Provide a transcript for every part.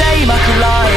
て今暗い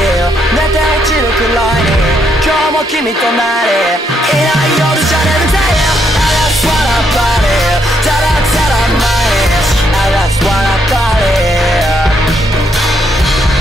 寝て落ちるくらいに今日も君となりいない夜じゃ眠たい That's what I party ただただ毎日 That's what I party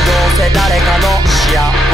どうせ誰かの幸せ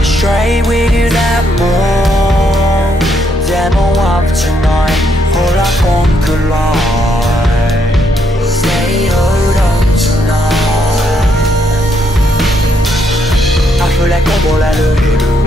be straight with you that more Demo up tonight, Hold up on could lie Stay hold on tonight. I feel like I'm all alone